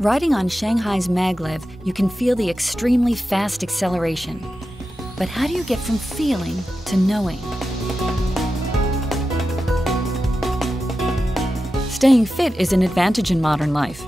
Riding on Shanghai's maglev, you can feel the extremely fast acceleration. But how do you get from feeling to knowing? Staying fit is an advantage in modern life.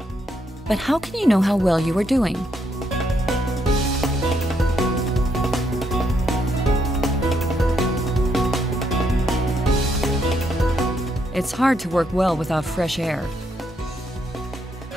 But how can you know how well you are doing? It's hard to work well without fresh air.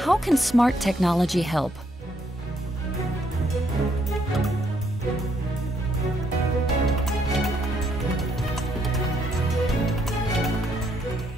How can smart technology help?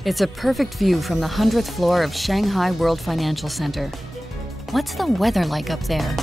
It's a perfect view from the 100th floor of Shanghai World Financial Center. What's the weather like up there?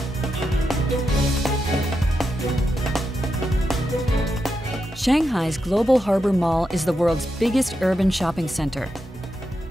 Shanghai's Global Harbor Mall is the world's biggest urban shopping center.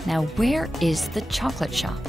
Now, where is the chocolate shop?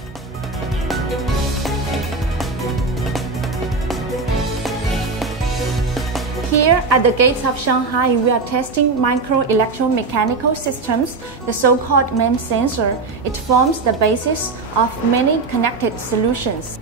Here at the gates of Shanghai, we are testing micro electromechanical systems, the so-called MEMS sensor. It forms the basis of many connected solutions.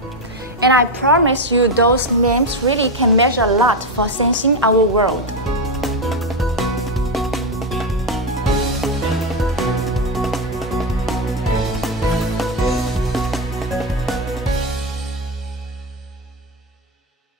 And I promise you those MEMS really can measure a lot for sensing our world.